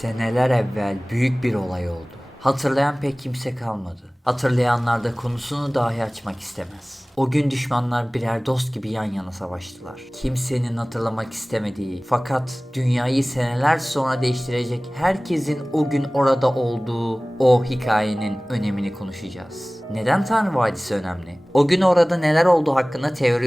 Seneler evvel büyük bir olay oldu. Hatırlayan pek kimse kalmadı. Hatırlayanlar da konusunu dahi açmak istemez. O gün düşmanlar birer dost gibi yan yana savaştılar. Kimsenin hatırlamak istemediği fakat dünyayı seneler sonra değiştirecek herkesin o gün orada olduğu o hikayenin önemini konuşacağız. Neden Tanrı Vadisi önemli? O gün orada neler olduğu hakkında teori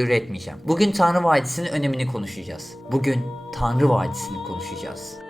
üretmeyeceğim. Bugün Tanrı Vadisi'nin önemini konuşacağız. Bugün Tanrı Vadisi'ni konuşacağız.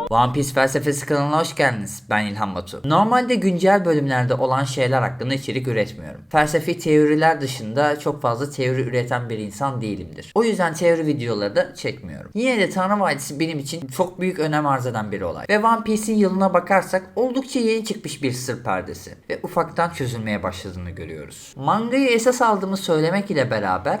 One Piece felsefesi kanalına hoş geldiniz. Ben İlhan Batu. Normalde güncel bölümlerde olan şeyler hakkında içerik üretmiyorum. Felsefi teoriler dışında çok fazla teori üreten bir insan değilimdir. O yüzden teori videoları da çekmiyorum. Yine de Tanrı Vadisi benim için çok büyük önem arz eden bir olay. Ve One Piece'in yılına bakarsak oldukça yeni çıkmış bir sır perdesi. Ve ufaktan çözülmeye başladığını görüyoruz. Mangayı esas aldığımı söylemek ile beraber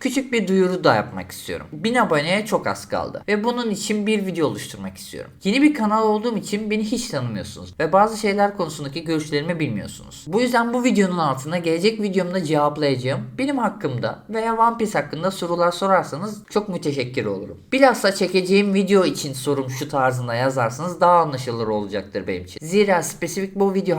küçük bir duyuru da yapmak istiyorum. 1000 aboneye çok az kaldı. Ve bunun için bir video oluşturmak istiyorum. Yeni bir kanal olduğum için beni hiç tanımıyorsunuz ve bazı şeyler konusundaki görüşlerimi bilmiyorsunuz. Bu yüzden bu videonun altına gelecek videomda cevaplayacağım benim hakkımda veya One Piece hakkında sorular sorarsanız çok müteşekkir olurum. Bilhassa çekeceğim video için sorum şu tarzında yazarsanız daha anlaşılır olacaktır benim için. Zira spesifik bu video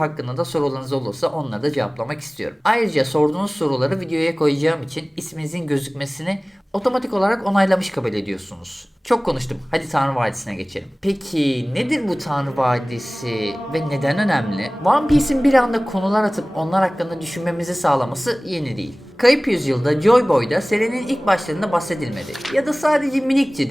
hakkında da sorularınız olursa onları da cevaplamak istiyorum. Ayrıca sorduğunuz soruları videoya koyacağım için isminizin gözükmesini otomatik olarak onaylamış kabul ediyorsunuz. Çok konuştum. Hadi Tanrı Vadisi'ne geçelim. Peki nedir bu Tanrı Vadisi ve neden önemli? One Piece'in bir anda konular atıp onlar hakkında düşünmemizi sağlaması yeni değil. Kayıp Yüzyılda Joy Boy'da serinin ilk başlarında bahsedilmedi ya da sadece minikçe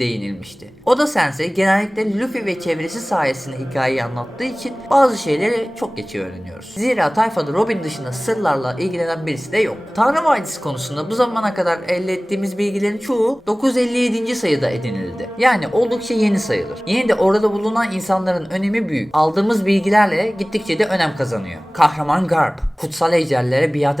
değinilmişti. Oda Sensei genellikle Luffy ve çevresi sayesinde hikayeyi anlattığı için bazı şeyleri çok geç öğreniyoruz. Zira tayfada Robin dışında sırlarla ilgilenen birisi de yok. Tanrı Vadisi konusunda bu zamana kadar elde ettiğimiz bilgilerin çoğu 957. sayıda edinildi. Yani oldukça yeni sayılır. Yine de orada bulunan insanların önemi büyük. Aldığımız bilgilerle gittikçe de önem kazanıyor. Kahraman Garp, kutsal ejderlere biat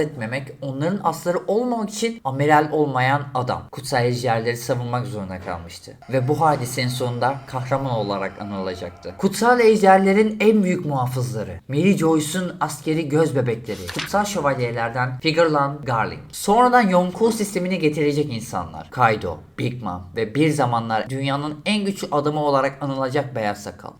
etmemek, onların asları olmamak için amiral olmayan adam. Kutsal ejderleri savunmak zorunda kalmıştı. Ve bu hadisenin sonunda kahraman olarak anılacaktı. Kutsal ejderlerin en büyük muhafızları. Mary Joyce'un askeri göz bebekleri. Kutsal şövalyelerden Figurlan Garling. Sonradan Yonkou sistemini getirecek insanlar. Kaido, Big Mom ve bir zamanlar dünyanın en güçlü adamı olarak anılacak Beyaz Sakal.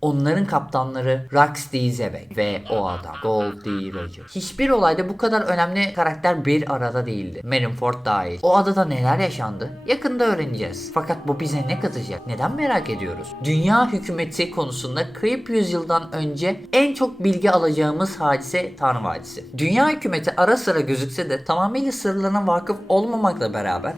Onların kaptanları Rax D. Zebek ve o adam Goldie Roger. Hiçbir olayda bu kadar önemli karakter bir arada değildi. Marineford dahil. O adada neler yaşandı? Yakında öğreneceğiz. Fakat bu bize ne katacak? Neden merak ediyoruz? Dünya hükümeti konusunda kayıp yüzyıldan önce en çok bilgi alacağımız hadise Tanrı Vadisi. Dünya hükümeti ara sıra gözükse de tamamıyla sırlarına vakıf olmamakla beraber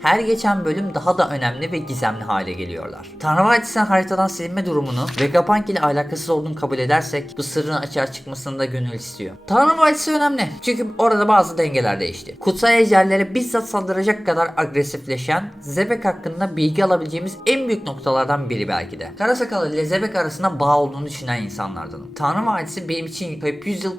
her geçen bölüm daha da önemli ve gizemli hale geliyorlar. Tanrı Vadisi'nin haritadan silinme durumunu Vegapunk ile alakasız olduğunu kabul edersek bu sırrın açığa çıkmasını da gönül istiyor. Tanrı Vadisi önemli. Çünkü orada bazı dengeler değişti. Kutsal ejderlere bizzat saldıracak kadar agresifleşen Zebek hakkında bilgi alabileceğimiz en büyük noktalardan biri belki de. Karasakalı ile Zebek arasında bağ olduğunu düşünen insanlardanım. Tanrı Vadisi benim için Kayıp Yüzyıl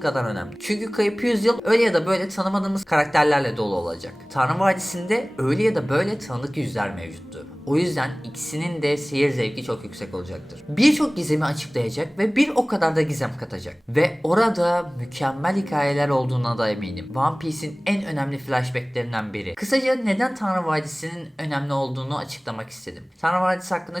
kadar önemli. Çünkü Kayıp Yüzyıl öyle ya da böyle tanımadığımız karakterlerle dolu olacak. Tanrı Vadisi'nde öyle ya da böyle tanıdık yüzler mevcuttu. O yüzden ikisinin de seyir zevki çok yüksek olacaktır. Birçok gizemi açıklayacak ve bir o kadar da gizem katacak. Ve orada mükemmel hikayeler olduğuna da eminim. One Piece'in en önemli flashbacklerinden biri. Kısaca neden Tanrı Vadisi'nin önemli olduğunu açıklamak istedim. Tanrı Vadisi hakkında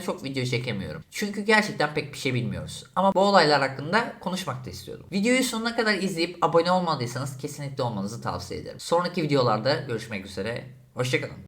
çok video çekemiyorum. Çünkü gerçekten pek bir şey bilmiyoruz. Ama bu olaylar hakkında konuşmak da istiyordum. Videoyu sonuna kadar izleyip abone olmadıysanız kesinlikle olmanızı tavsiye ederim. Sonraki videolarda görüşmek üzere. Hoşçakalın.